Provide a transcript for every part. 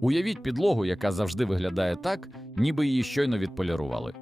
Уявіть підлогу, яка завжди виглядає так, ніби її щойно відполірували.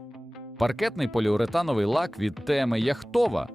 Паркетний поліуретановий лак від теми Яхтова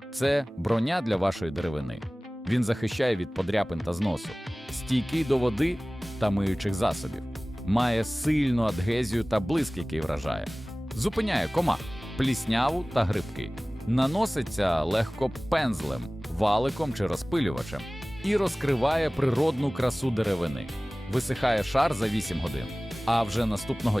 це броня для вашої деревини. Він захищає від подряпин та зносу, стійкий до води та миючих засобів, має сильну адгезію та блиск, який вражає, зупиняє комах, плісняву та грибки, наноситься легко пензлем, валиком чи розпилювачем і розкриває природну красу деревини. Висихає шар за 8 годин, а вже наступного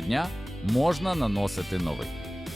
дня можна наносити новий.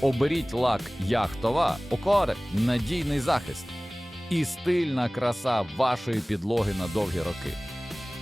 Оберіть лак Яхтова Окоре надійний захист і стильна краса вашої підлоги на довгі роки.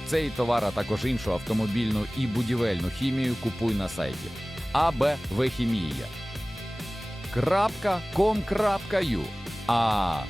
Цей товар, а також іншу автомобільну і будівельну хімію купуй на сайті АБВ Хімія. Крапка ком крапка ю. А